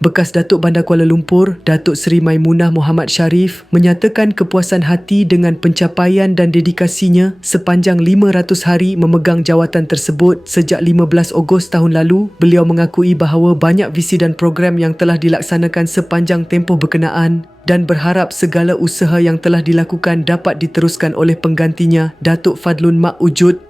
Bekas Datuk Bandar Kuala Lumpur, Datuk Seri Maimunah Muhammad Sharif menyatakan kepuasan hati dengan pencapaian dan dedikasinya sepanjang 500 hari memegang jawatan tersebut sejak 15 Ogos tahun lalu. Beliau mengakui bahawa banyak visi dan program yang telah dilaksanakan sepanjang tempoh berkenaan dan berharap segala usaha yang telah dilakukan dapat diteruskan oleh penggantinya, Datuk Fadlun Mak Ujud.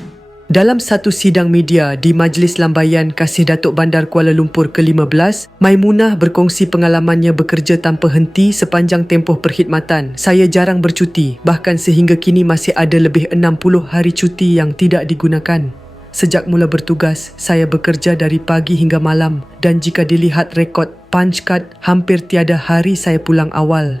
Dalam satu sidang media di Majlis Lambaian Kasih Datuk Bandar Kuala Lumpur ke-15, Maimunah berkongsi pengalamannya bekerja tanpa henti sepanjang tempoh perkhidmatan. Saya jarang bercuti, bahkan sehingga kini masih ada lebih 60 hari cuti yang tidak digunakan. Sejak mula bertugas, saya bekerja dari pagi hingga malam dan jika dilihat rekod punch card, hampir tiada hari saya pulang awal.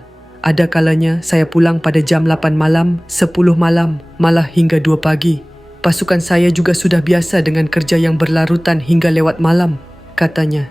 Ada kalanya saya pulang pada jam 8 malam, 10 malam, malah hingga 2 pagi. Pasukan saya juga sudah biasa dengan kerja yang berlarutan hingga lewat malam, katanya.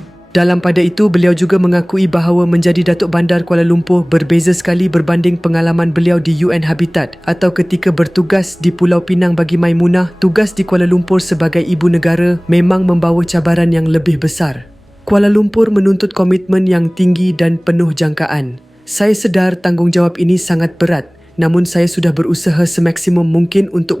Dalam pada itu, beliau juga mengakui bahawa menjadi Datuk Bandar Kuala Lumpur berbeza sekali berbanding pengalaman beliau di UN Habitat atau ketika bertugas di Pulau Pinang bagi Maimunah, tugas di Kuala Lumpur sebagai ibu negara memang membawa cabaran yang lebih besar. Kuala Lumpur menuntut komitmen yang tinggi dan penuh jangkaan. Saya sedar tanggungjawab ini sangat berat namun saya sudah berusaha semaksimum mungkin untuk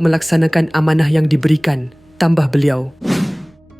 melaksanakan amanah yang diberikan, tambah beliau.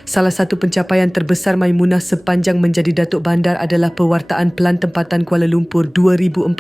Salah satu pencapaian terbesar Maimunah sepanjang menjadi Datuk Bandar adalah pewartaan Pelan Tempatan Kuala Lumpur 2040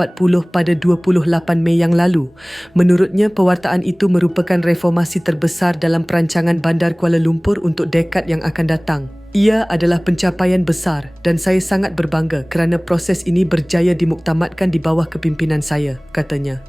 pada 28 Mei yang lalu. Menurutnya, pewartaan itu merupakan reformasi terbesar dalam perancangan Bandar Kuala Lumpur untuk dekad yang akan datang. Ia adalah pencapaian besar dan saya sangat berbangga kerana proses ini berjaya dimuktamadkan di bawah kepimpinan saya, katanya.